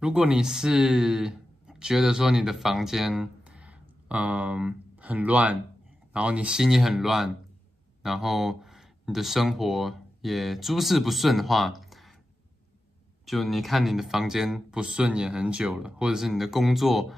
如果你是觉得说你的房间，嗯，很乱，然后你心也很乱，然后你的生活也诸事不顺的话，就你看你的房间不顺眼很久了，或者是你的工作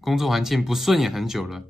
工作环境不顺眼很久了，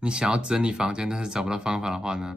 你想要整理房间，但是找不到方法的话呢，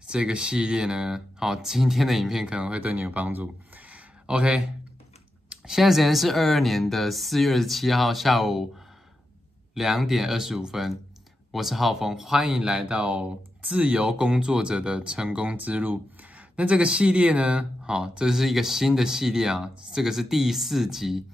这个系列呢，好，今天的影片可能会对你有帮助。OK，现在时间是二二年的四月二十七号下午两点二十五分，我是浩峰，欢迎来到自由工作者的成功之路。那这个系列呢，好，这是一个新的系列啊，这个是第四集。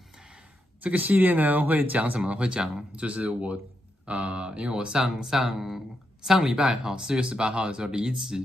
这个系列呢会讲什么？会讲就是我呃，因为我上上上礼拜哈四月十八号的时候离职，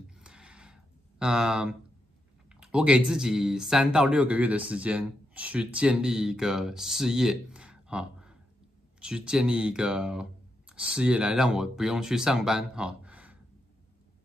嗯，我给自己三到六个月的时间去建立一个事业啊，去建立一个事业来让我不用去上班哈。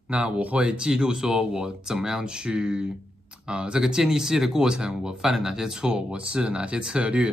那我会记录说我怎么样去啊这个建立事业的过程，我犯了哪些错，我试了哪些策略，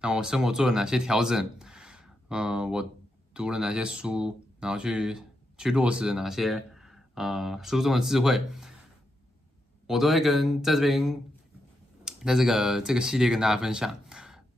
然后我生活做了哪些调整，嗯，我读了哪些书，然后去去落实了哪些啊书中的智慧，我都会跟在这边，那这个这个系列跟大家分享。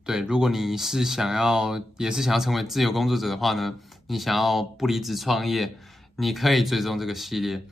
对，如果你是想要也是想要成为自由工作者的话呢，你想要不离职创业。你可以追踪这个系列，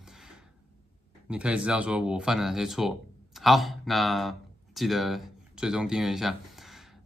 你可以知道说我犯了哪些错。好，那记得追踪订阅一下。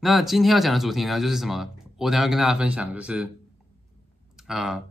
那今天要讲的主题呢，就是什么？我等下跟大家分享，就是啊，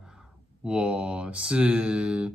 我是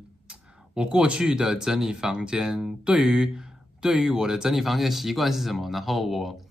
我过去的整理房间，对于对于我的整理房间的习惯是什么？然后我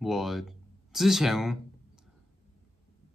我之前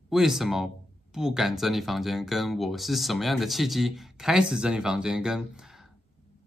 为什么？不敢整理房间，跟我是什么样的契机开始整理房间，跟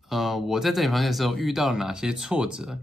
呃我在整理房间的时候遇到了哪些挫折？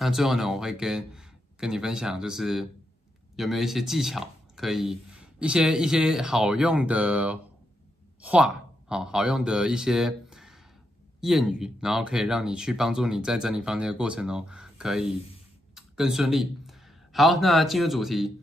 那最后呢，我会跟跟你分享，就是有没有一些技巧，可以一些一些好用的话啊，好用的一些谚语，然后可以让你去帮助你在整理房间的过程中可以更顺利。好，那进入主题。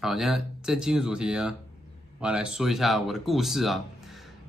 好，现在在进入主题呢，我要来说一下我的故事啊。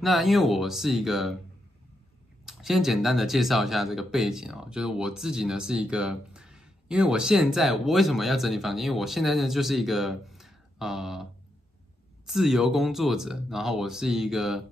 那因为我是一个，先简单的介绍一下这个背景哦，就是我自己呢是一个，因为我现在我为什么要整理房间？因为我现在呢就是一个呃自由工作者，然后我是一个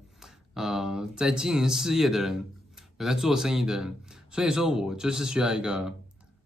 呃在经营事业的人，有在做生意的人，所以说我就是需要一个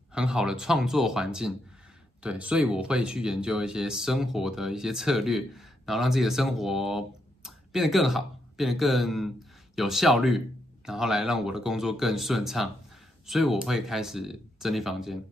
很好的创作环境。对，所以我会去研究一些生活的一些策略，然后让自己的生活变得更好，变得更有效率，然后来让我的工作更顺畅。所以我会开始整理房间。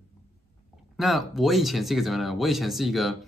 那我以前是一个怎么样呢？我以前是一个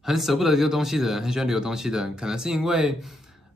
很舍不得丢东西的人，很喜欢留东西的人。可能是因为，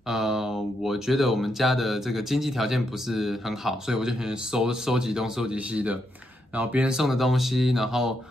呃，我觉得我们家的这个经济条件不是很好，所以我就很收收集东收集西的，然后别人送的东西，然后。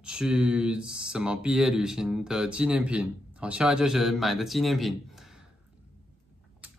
去什么毕业旅行的纪念品，好校外教学买的纪念品，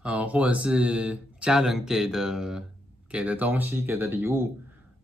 呃，或者是家人给的给的东西、给的礼物，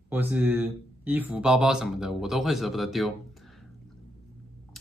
或是衣服、包包什么的，我都会舍不得丢。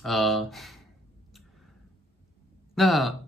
呃，那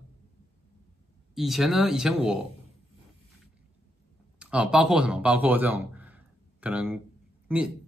以前呢？以前我，哦，包括什么？包括这种可能你。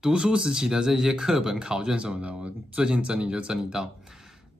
读书时期的这些课本、考卷什么的，我最近整理就整理到。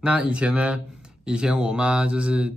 那以前呢？以前我妈就是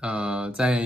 呃在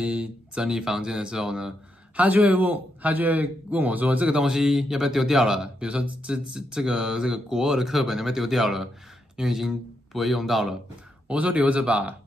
整理房间的时候呢，她就会问，她就会问我说：“这个东西要不要丢掉了？比如说这这这个这个国二的课本要不要丢掉了？因为已经不会用到了。”我说：“留着吧。”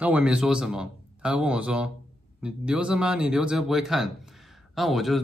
那我也没说什么。他就问我说：“你留着吗？你留着又不会看。”那我就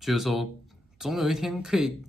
觉得说，总有一天可以。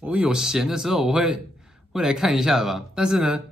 我有闲的时候，我会会来看一下的吧。但是呢，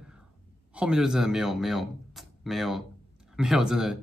后面就真的没有没有没有没有真的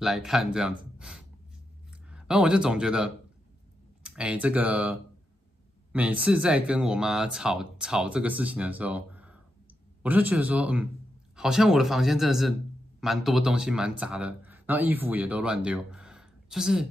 来看这样子。然后我就总觉得，哎，这个每次在跟我妈吵吵这个事情的时候，我就觉得说，嗯，好像我的房间真的是蛮多东西，蛮杂的，然后衣服也都乱丢，就是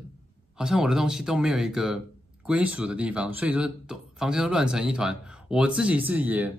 好像我的东西都没有一个。归属的地方，所以说都房间都乱成一团。我自己是也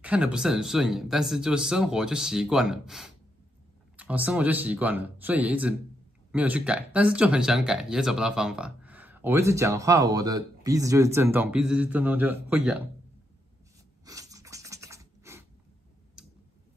看的不是很顺眼，但是就生活就习惯了，哦，生活就习惯了，所以也一直没有去改，但是就很想改，也找不到方法。我一直讲话，我的鼻子就是震动，鼻子震动就会痒。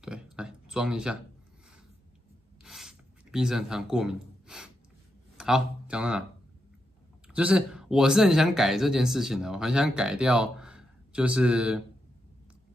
对，来装一下，鼻子很疼，过敏。好，讲到哪？就是我是很想改这件事情的，我很想改掉，就是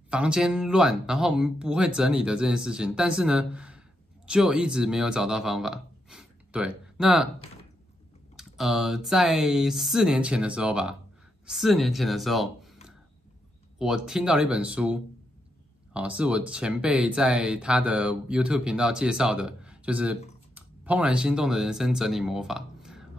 房间乱，然后不会整理的这件事情。但是呢，就一直没有找到方法。对，那呃，在四年前的时候吧，四年前的时候，我听到了一本书，啊，是我前辈在他的 YouTube 频道介绍的，就是《怦然心动的人生整理魔法》。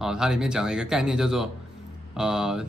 啊，它里面讲了一个概念，叫做，呃，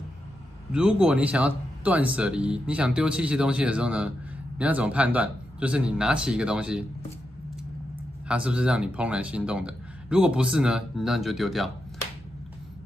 如果你想要断舍离，你想丢弃一些东西的时候呢，你要怎么判断？就是你拿起一个东西，它是不是让你怦然心动的？如果不是呢，那你就丢掉。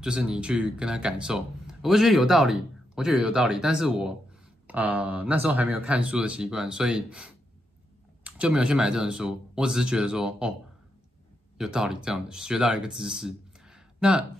就是你去跟他感受，我觉得有道理，我觉得有道理。但是我，呃，那时候还没有看书的习惯，所以就没有去买这本书。我只是觉得说，哦，有道理，这样子学到了一个知识。那，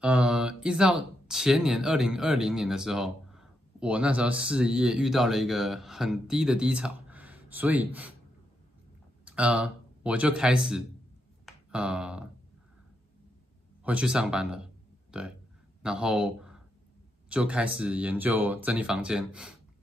呃，一直到前年二零二零年的时候，我那时候事业遇到了一个很低的低潮，所以，呃，我就开始，呃，回去上班了，对，然后就开始研究整理房间，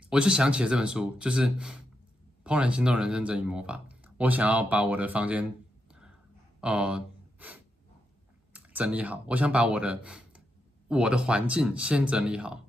我就想起了这本书，就是《怦然心动人生整理魔法》，我想要把我的房间，呃。整理好，我想把我的我的环境先整理好，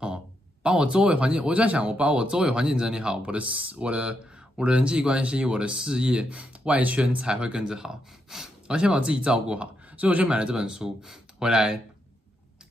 哦，把我周围环境，我在想，我把我周围环境整理好，我的事，我的我的人际关系，我的事业外圈才会跟着好。我先把我自己照顾好，所以我就买了这本书回来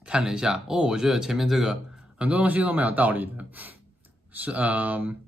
看了一下。哦，我觉得前面这个很多东西都蛮有道理的，是嗯，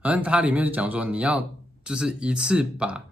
反正它里面就讲说，你要就是一次把。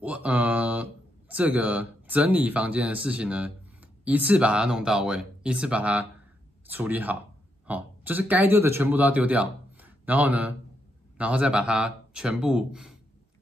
我呃，这个整理房间的事情呢，一次把它弄到位，一次把它处理好，好，就是该丢的全部都要丢掉，然后呢，然后再把它全部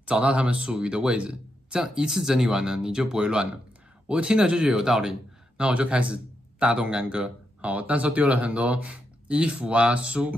找到他们属于的位置，这样一次整理完呢，你就不会乱了。我听了就觉得有道理，那我就开始大动干戈，好，那时候丢了很多衣服啊、书，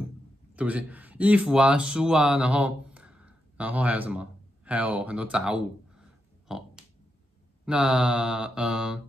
对不起，衣服啊、书啊，然后，然后还有什么？还有很多杂物。好那嗯，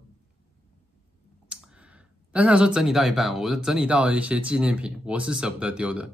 但是那时候整理到一半，我就整理到了一些纪念品，我是舍不得丢的。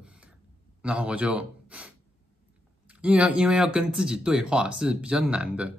然后我就，因为要因为要跟自己对话是比较难的，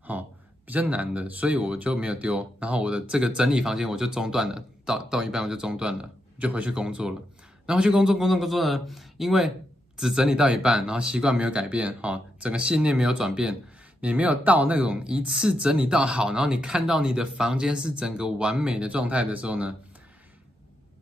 好比较难的，所以我就没有丢。然后我的这个整理房间我就中断了，到到一半我就中断了，就回去工作了。然后去工作工作工作呢，因为只整理到一半，然后习惯没有改变，哈，整个信念没有转变。你没有到那种一次整理到好，然后你看到你的房间是整个完美的状态的时候呢，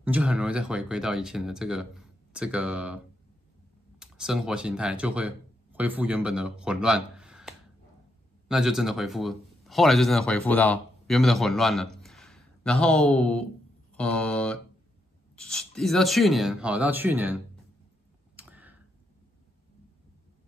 你就很容易再回归到以前的这个这个生活形态，就会恢复原本的混乱，那就真的恢复，后来就真的恢复到原本的混乱了。然后呃，一直到去年，好到去年。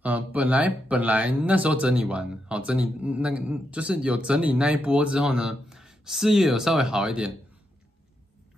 呃，本来本来那时候整理完，好整理那个就是有整理那一波之后呢，事业有稍微好一点，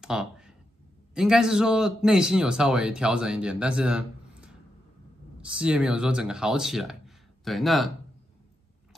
啊，应该是说内心有稍微调整一点，但是呢，事业没有说整个好起来。对，那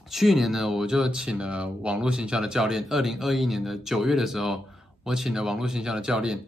去年呢，我就请了网络行销的教练，二零二一年的九月的时候，我请了网络行销的教练，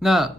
那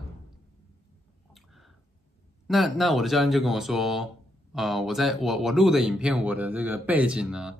那那我的教练就跟我说。呃，我在我我录的影片，我的这个背景呢，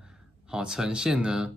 好呈现呢，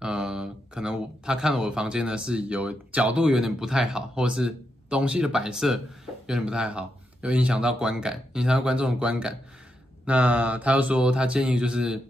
呃，可能他看了我房间呢是有角度有点不太好，或者是东西的摆设有点不太好，有影响到观感，影响到观众的观感。那他又说他建议就是，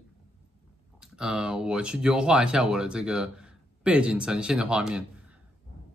呃，我去优化一下我的这个背景呈现的画面，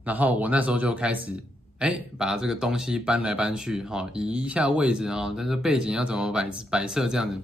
然后我那时候就开始。哎，把这个东西搬来搬去，哈，移一下位置哈，但是背景要怎么摆摆设这样子，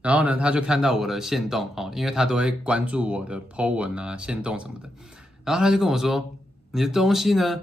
然后呢，他就看到我的线动，哈，因为他都会关注我的 po 文啊、线动什么的，然后他就跟我说：“你的东西呢，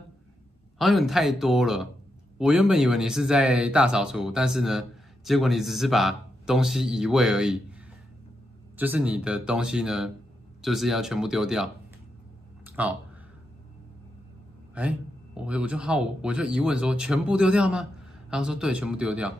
好像有点太多了。我原本以为你是在大扫除，但是呢，结果你只是把东西移位而已。就是你的东西呢，就是要全部丢掉。好，哎，我我就好，我就疑问说：全部丢掉吗？他说：对，全部丢掉。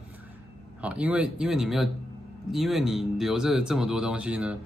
好，因为因为你没有，因为你留着这么多东西呢。”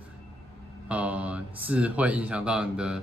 呃，是会影响到你的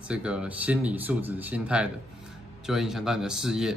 这个心理素质、心态的，就会影响到你的事业。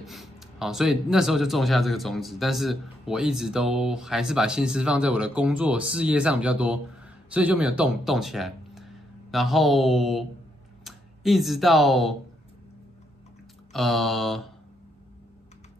好，所以那时候就种下这个种子。但是我一直都还是把心思放在我的工作、事业上比较多，所以就没有动动起来。然后一直到呃，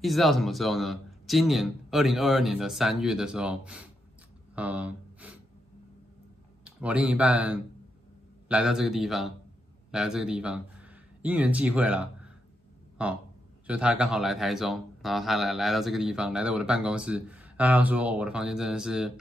一直到什么时候呢？今年二零二二年的三月的时候，嗯。我另一半来到这个地方，来到这个地方，因缘际会啦，哦，就他刚好来台中，然后他来来到这个地方，来到我的办公室，然后他说我的房间真的是，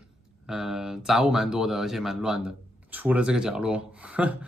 呃，杂物蛮多的，而且蛮乱的，除了这个角落，呵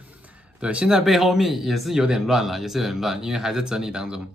对，现在背后面也是有点乱了，也是有点乱，因为还在整理当中，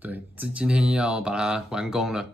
对，今今天要把它完工了，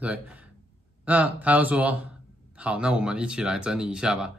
对，那他又说，好，那我们一起来整理一下吧。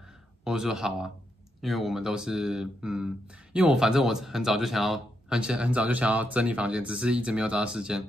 我说好啊，因为我们都是嗯，因为我反正我很早就想要很想很早就想要整理房间，只是一直没有找到时间。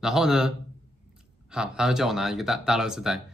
然后呢，好，他就叫我拿一个大大乐圾袋，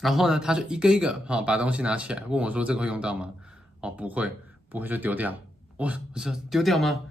然后呢，他就一个一个好把东西拿起来，问我说这个会用到吗？哦，不会，不会就丢掉。我我说丢掉吗？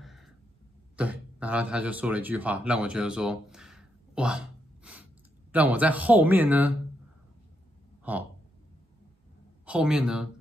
对，然后他就说了一句话，让我觉得说哇，让我在后面呢，好。后面呢，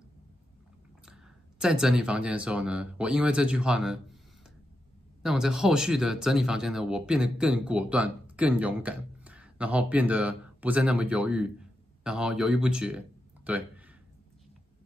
在整理房间的时候呢，我因为这句话呢，让我在后续的整理房间呢，我变得更果断、更勇敢，然后变得不再那么犹豫，然后犹豫不决。对，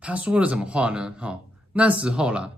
他说了什么话呢？哈，那时候啦，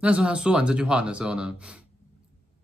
那时候他说完这句话的时候呢，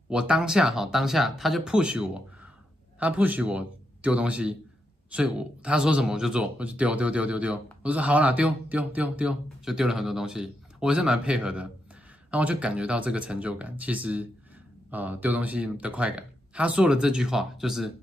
我当下哈，当下他就 push 我，他 push 我丢东西。所以，我他说什么我就做，我就丢丢丢丢丢。我说好啦，丢丢丢丢，就丢了很多东西。我是蛮配合的，然后就感觉到这个成就感。其实，呃，丢东西的快感。他说了这句话，就是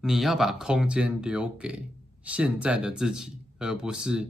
你要把空间留给现在的自己，而不是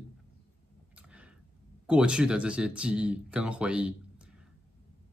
过去的这些记忆跟回忆。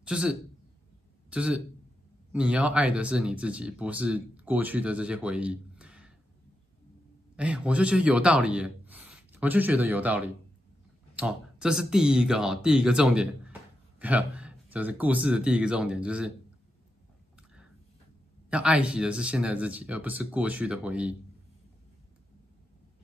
就是，就是你要爱的是你自己，不是过去的这些回忆。哎，我就觉得有道理耶，我就觉得有道理。哦，这是第一个哈，第一个重点，就是故事的第一个重点，就是要爱惜的是现在自己，而不是过去的回忆。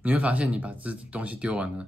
你会发现，你把自己东西丢完了，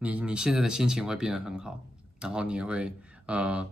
你你现在的心情会变得很好，然后你也会呃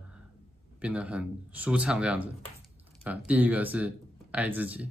变得很舒畅这样子。啊，第一个是爱自己，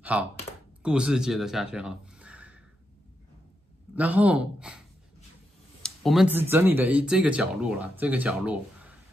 好。故事接着下去哈，然后我们只整理了一这个角落啦，这个角落，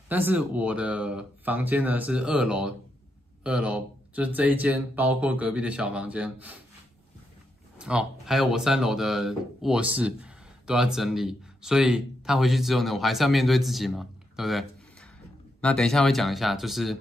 但是我的房间呢是二楼，二楼就是这一间，包括隔壁的小房间，哦，还有我三楼的卧室都要整理，所以他回去之后呢，我还是要面对自己嘛，对不对？那等一下会讲一下，就是，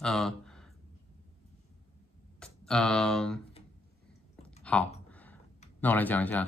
嗯。嗯，好，那我来讲一下，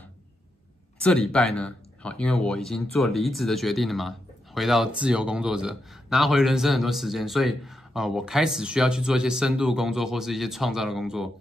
这礼拜呢，好，因为我已经做离职的决定了嘛，回到自由工作者，拿回人生很多时间，所以啊，我开始需要去做一些深度工作或是一些创造的工作，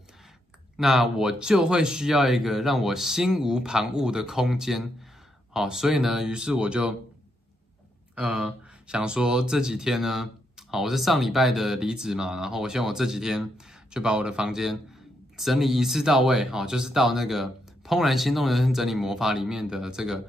那我就会需要一个让我心无旁骛的空间，好，所以呢，于是我就，呃，想说这几天呢，好，我是上礼拜的离职嘛，然后我希望我这几天。就把我的房间整理一次到位，哈，就是到那个《怦然心动人生整理魔法》里面的这个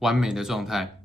完美的状态。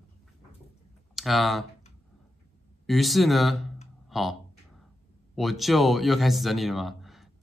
啊，于是呢，好，我就又开始整理了嘛。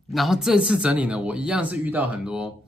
然后这次整理呢，我一样是遇到很多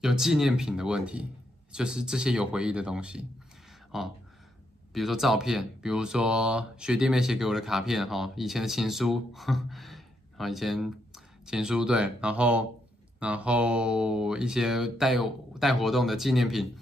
有纪念品的问题，就是这些有回忆的东西，哦。比如说照片，比如说学弟妹写给我的卡片，哈，以前的情书，啊，以前情书对，然后然后一些带有带活动的纪念品，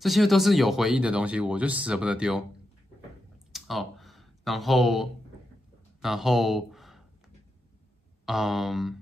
这些都是有回忆的东西，我就舍不得丢。哦，然后，然后，嗯，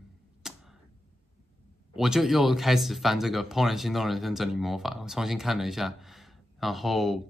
我就又开始翻这个《怦然心动人生整理魔法》，我重新看了一下，然后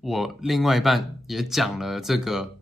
我另外一半也讲了这个，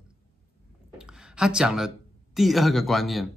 他讲了第二个观念。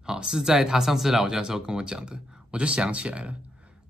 好，是在他上次来我家的时候跟我讲的，我就想起来了。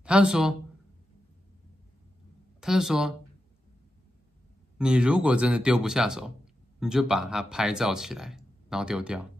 他就说，他就说，你如果真的丢不下手，你就把它拍照起来，然后丢掉。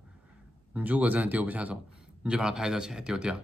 你如果真的丢不下手，你就把它拍照起来丢掉。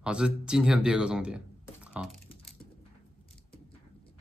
好，这是今天的第二个重点。好，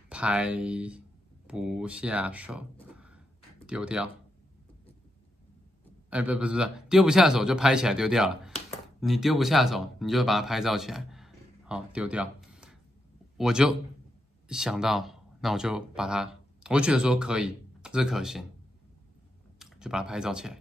拍不下手，丢掉。哎，不不是不是，丢不下手就拍起来丢掉了。你丢不下手，你就把它拍照起来，好丢掉。我就想到，那我就把它，我觉得说可以，这可行，就把它拍照起来。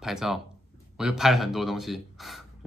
拍照，我就拍了很多东西，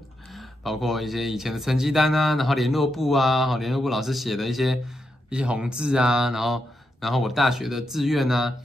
包括一些以前的成绩单啊，然后联络簿啊，好联络簿老师写的一些一些红字啊，然后然后我大学的志愿啊，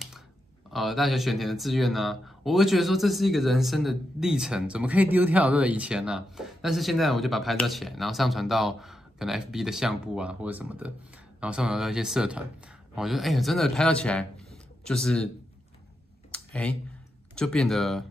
呃，大学选填的志愿啊。我会觉得说这是一个人生的历程，怎么可以丢掉？对以前呢，但是现在我就把拍照起来，然后上传到可能 FB 的相簿啊或者什么的，然后上传到一些社团，我觉得哎呀，真的拍照起来就是，哎，就变得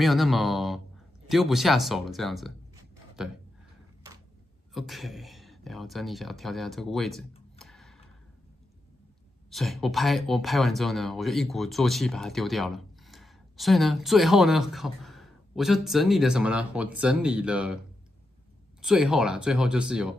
没有那么丢不下手了这样子。对，OK，然后整理一下，调一下这个位置。所以我拍我拍完之后呢，我就一鼓作气把它丢掉了。所以呢，最后呢，靠，我就整理了什么呢？我整理了最后啦，最后就是有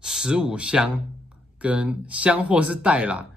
十五箱跟箱或是袋啦，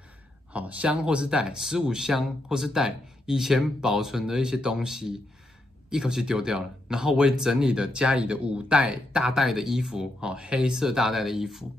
好箱或是袋，十五箱或是袋，以前保存的一些东西，一口气丢掉了。然后我也整理了家里的五袋大袋的衣服，哦，黑色大袋的衣服。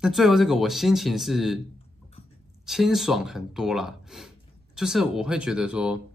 那最后这个，我心情是清爽很多啦。就是我会觉得说，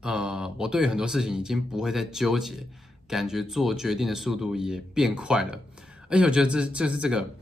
呃，我对于很多事情已经不会再纠结，感觉做决定的速度也变快了，而且我觉得这就是这个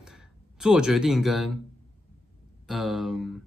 做决定跟，嗯，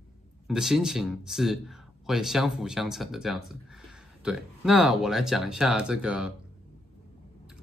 你的心情是会相辅相成的这样子。对，那我来讲一下这个，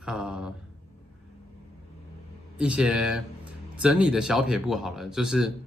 呃，一些整理的小撇步好了，就是。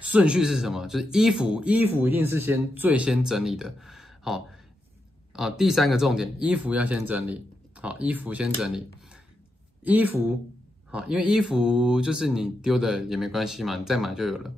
顺序是什么？就是衣服，衣服一定是先最先整理的。好，啊，第三个重点，衣服要先整理。好，衣服先整理。衣服，好，因为衣服就是你丢的也没关系嘛，你再买就有了。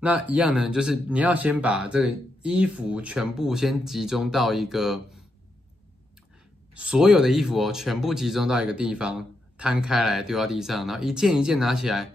那一样呢，就是你要先把这个衣服全部先集中到一个，所有的衣服哦，全部集中到一个地方，摊开来丢到地上，然后一件一件拿起来。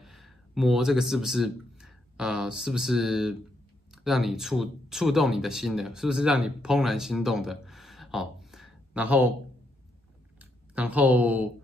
摸这个是不是，呃，是不是让你触触动你的心的？是不是让你怦然心动的？好，然后，然后，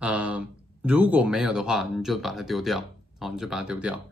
呃，如果没有的话，你就把它丢掉，好，你就把它丢掉，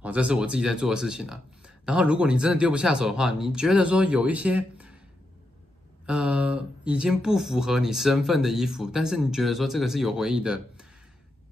哦，这是我自己在做的事情啊。然后，如果你真的丢不下手的话，你觉得说有一些，呃，已经不符合你身份的衣服，但是你觉得说这个是有回忆的。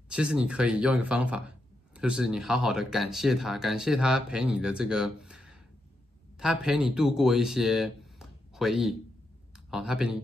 其实你可以用一个方法，就是你好好的感谢他，感谢他陪你的这个，他陪你度过一些回忆，好，他陪你，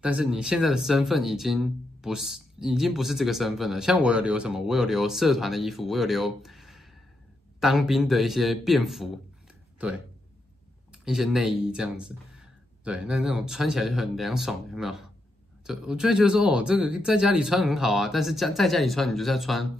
但是你现在的身份已经不是，已经不是这个身份了。像我有留什么？我有留社团的衣服，我有留当兵的一些便服，对，一些内衣这样子，对，那那种穿起来就很凉爽，有没有？就我就会觉得说，哦，这个在家里穿很好啊，但是家在家里穿，你就是要穿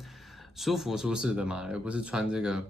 舒服舒适的嘛，而不是穿这个，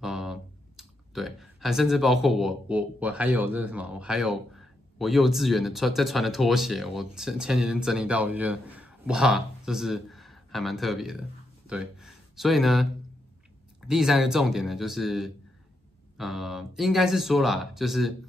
呃，对，还甚至包括我，我我还有这什么，我还有我幼稚园的穿在穿的拖鞋，我前前几天整理到，我就觉得，哇，这是还蛮特别的，对，所以呢，第三个重点呢，就是，呃，应该是说啦，就是，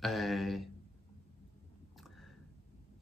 哎。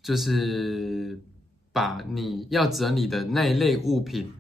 就是把你要整理的那一类物品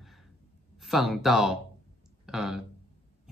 放到呃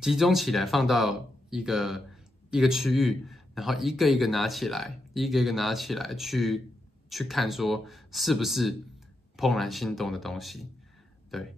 集中起来，放到一个一个区域，然后一个一个拿起来，一个一个拿起来去去看，说是不是怦然心动的东西，对，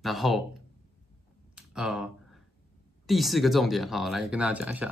然后呃第四个重点哈，来跟大家讲一下，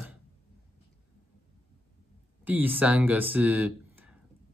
第三个是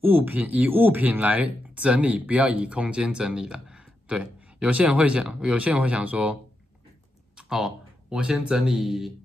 物品，以物品来整理，不要以空间整理了，对，有些人会想，有些人会想说，哦，我先整理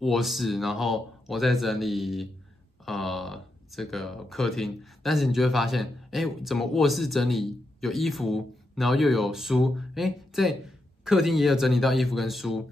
卧室，然后。我再整理，呃，这个客厅，但是你就会发现，哎，怎么卧室整理有衣服，然后又有书，哎，在客厅也有整理到衣服跟书，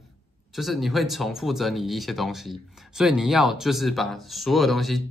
就是你会重复整理一些东西，所以你要就是把所有东西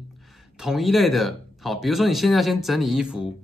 同一类的，好，比如说你现在先整理衣服，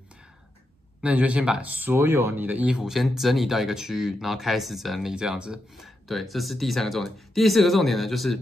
那你就先把所有你的衣服先整理到一个区域，然后开始整理这样子，对，这是第三个重点，第四个重点呢就是。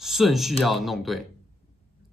顺序要弄对，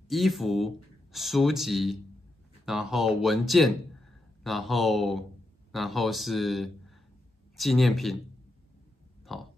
衣服、书籍，然后文件，然后然后是纪念品，好，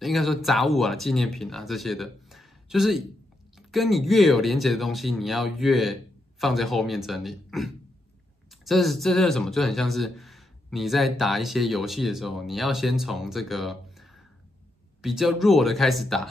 应该说杂物啊、纪念品啊这些的，就是跟你越有连接的东西，你要越放在后面整理。这是这是什么？就很像是你在打一些游戏的时候，你要先从这个比较弱的开始打。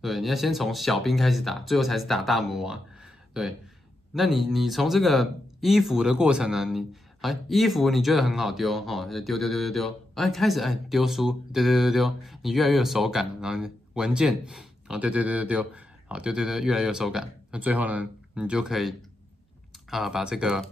对，你要先从小兵开始打，最后才是打大魔王。对，那你你从这个衣服的过程呢？你哎，衣服你觉得很好丢哈，就丢丢丢丢丢。哎，开始哎丢书，丢丢丢丢，你越来越有手感。然后文件，然后丢丢丢丢丢，好丢丢丢，越来越有手感。那最后呢，你就可以啊把这个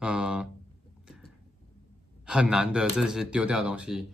嗯很难的这些丢掉的东西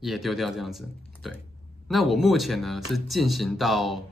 也丢掉，这样子。对那我目前呢是进行到，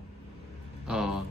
呃，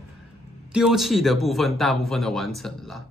丢弃的部分大部分的完成了，啦，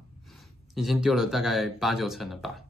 已经丢了大概八九成了吧。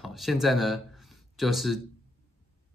好，现在呢就是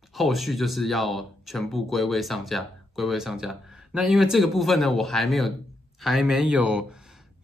后续就是要全部归位上架，归位上架。那因为这个部分呢我还没有还没有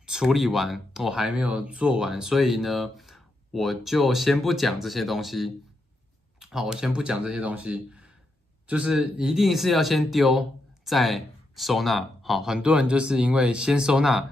处理完，我还没有做完，所以呢我就先不讲这些东西。好，我先不讲这些东西。就是一定是要先丢再收纳，好，很多人就是因为先收纳，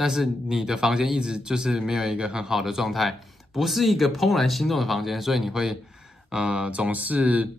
但是你的房间一直就是没有一个很好的状态，不是一个怦然心动的房间，所以你会，呃，总是，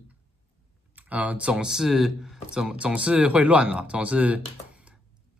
呃，总是总总是会乱了，总是，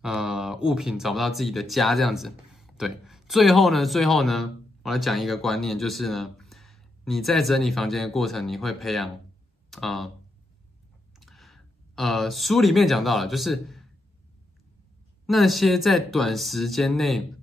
呃，物品找不到自己的家这样子，对，最后呢，最后呢，我来讲一个观念，就是呢，你在整理房间的过程，你会培养，啊。呃，书里面讲到了，就是那些在短时间内、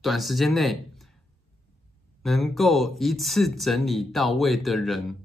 短时间内能够一次整理到位的人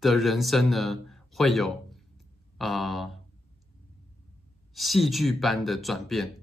的人生呢，会有啊戏剧般的转变。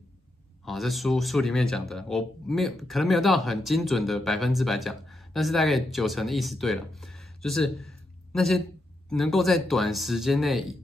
啊，这书书里面讲的，我没有可能没有到很精准的百分之百讲，但是大概九成的意思对了，就是那些。能够在短时间内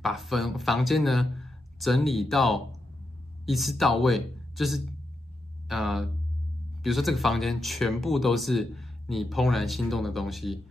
把房房间呢整理到一次到位，就是呃，比如说这个房间全部都是你怦然心动的东西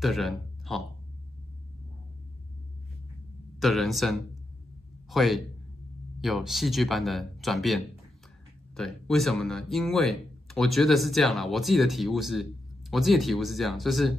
的人，哈，的人生会有戏剧般的转变。对，为什么呢？因为我觉得是这样啦，我自己的体悟是。我自己的体悟是这样，就是，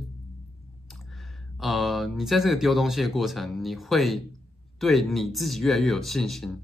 呃，你在这个丢东西的过程，你会对你自己越来越有信心，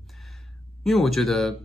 因为我觉得，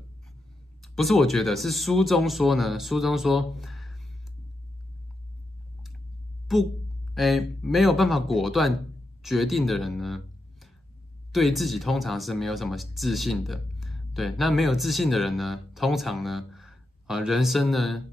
不是我觉得，是书中说呢，书中说，不，哎，没有办法果断决定的人呢，对自己通常是没有什么自信的，对，那没有自信的人呢，通常呢，啊，人生呢。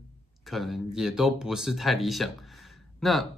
可能也都不是太理想。那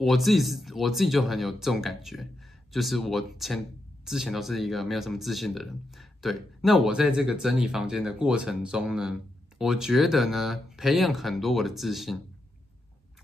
我自己是，我自己就很有这种感觉，就是我前之前都是一个没有什么自信的人。对，那我在这个整理房间的过程中呢，我觉得呢，培养很多我的自信，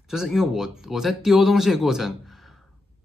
就是因为我我在丢东西的过程，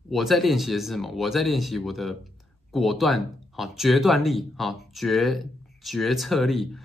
我在练习的是什么？我在练习我的果断、啊决断力、啊决决策力，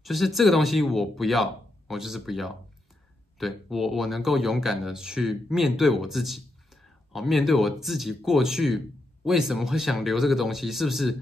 就是这个东西我不要，我就是不要。对我，我能够勇敢的去面对我自己，哦，面对我自己过去为什么会想留这个东西？是不是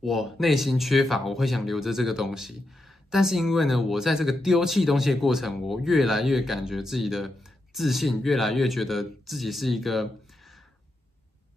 我内心缺乏，我会想留着这个东西？但是因为呢，我在这个丢弃东西的过程，我越来越感觉自己的自信，越来越觉得自己是一个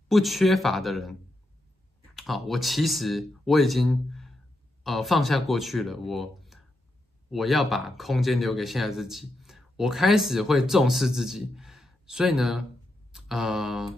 不缺乏的人。好，我其实我已经呃放下过去了，我我要把空间留给现在自己，我开始会重视自己，所以呢，呃，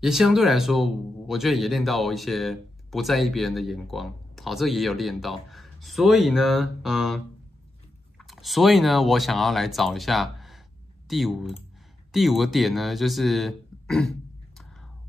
也相对来说，我觉得也练到一些不在意别人的眼光，好，这也有练到，所以呢，嗯，所以呢，我想要来找一下第五第五个点呢，就是。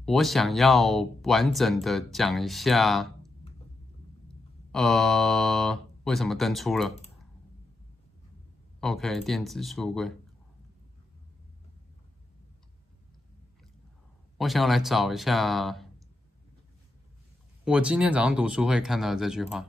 我想要完整的讲一下，呃，为什么登出了？？OK，电子书柜。我想要来找一下，我今天早上读书会看到的这句话。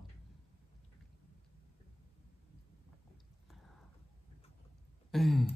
嗯。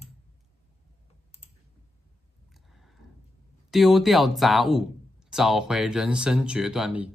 丢掉杂物，找回人生决断力。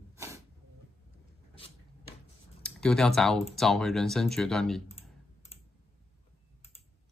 丢掉杂物，找回人生决断力。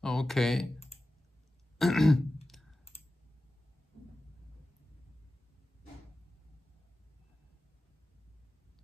OK，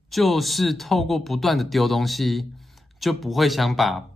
就是透过不断的丢东西，就不会想把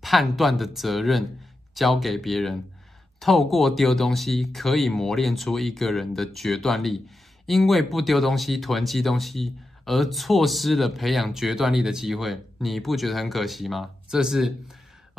判断的责任交给别人。透过丢东西，可以磨练出一个人的决断力。因为不丢东西、囤积东西，而错失了培养决断力的机会，你不觉得很可惜吗？这是，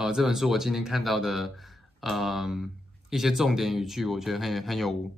呃，这本书我今天看到的，嗯，一些重点语句，我觉得很很有，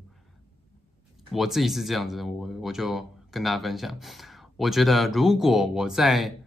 我自己是这样子的，我我就跟大家分享。我觉得如果我在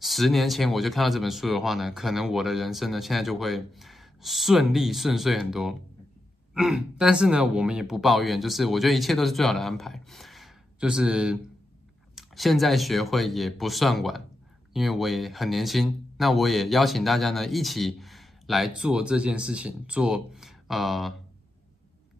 十年前我就看到这本书的话呢，可能我的人生呢，现在就会。顺利顺遂很多，但是呢，我们也不抱怨，就是我觉得一切都是最好的安排。就是现在学会也不算晚，因为我也很年轻。那我也邀请大家呢一起来做这件事情，做呃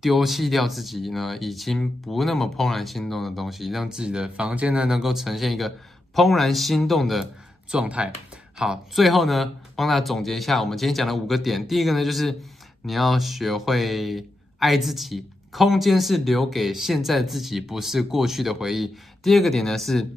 丢弃掉自己呢已经不那么怦然心动的东西，让自己的房间呢能够呈现一个怦然心动的状态。好，最后呢，帮大家总结一下，我们今天讲了五个点。第一个呢，就是你要学会爱自己，空间是留给现在自己，不是过去的回忆。第二个点呢，是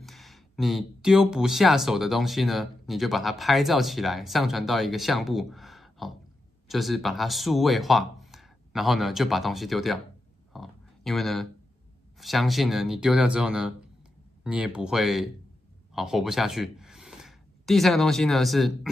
你丢不下手的东西呢，你就把它拍照起来，上传到一个相簿，好，就是把它数位化，然后呢，就把东西丢掉，好，因为呢，相信呢，你丢掉之后呢，你也不会好活不下去。第三个东西呢是，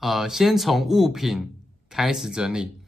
呃，先从物品开始整理，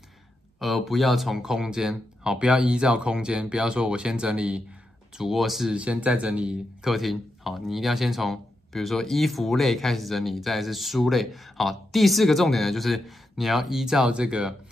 而不要从空间。好，不要依照空间，不要说我先整理主卧室，先再整理客厅。好，你一定要先从，比如说衣服类开始整理，再是书类。好，第四个重点呢就是你要依照这个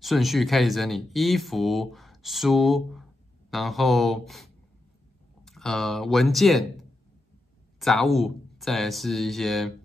顺序开始整理衣服、书，然后呃文件、杂物。再是一些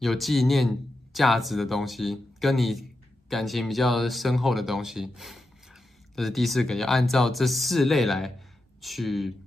有纪念价值的东西，跟你感情比较深厚的东西，这是第四个，要按照这四类来去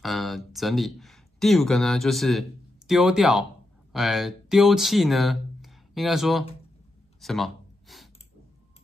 呃整理。第五个呢，就是丢掉，呃，丢弃呢，应该说什么？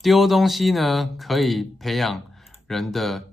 丢东西呢，可以培养人的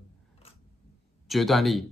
决断力。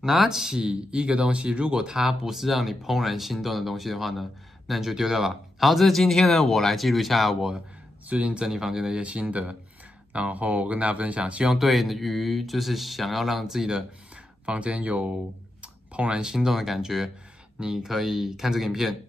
拿起一个东西，如果它不是让你怦然心动的东西的话呢，那你就丢掉吧。好，这是今天呢，我来记录一下我最近整理房间的一些心得，然后跟大家分享。希望对于就是想要让自己的房间有怦然心动的感觉，你可以看这个影片。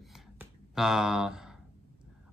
那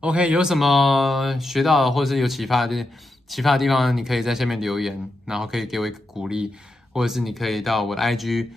OK，有什么学到的或者是有启发的启发的地方，你可以在下面留言，然后可以给我一个鼓励。或者是你可以到我的 IG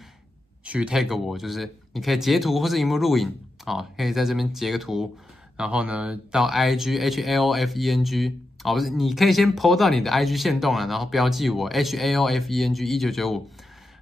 去 tag 我，就是你可以截图或是荧幕录影，啊，可以在这边截个图，然后呢到 IG H A O F E N G，好不是，你可以先 po 到你的 IG 线动了，然后标记我 H A O F E N G 一九九五，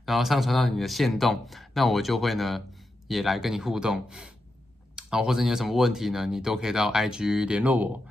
然后上传到你的线动，那我就会呢也来跟你互动，然后或者你有什么问题呢，你都可以到 IG 联络我。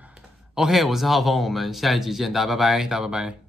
OK，我是浩峰，我们下一集见，大家拜拜，大家拜拜。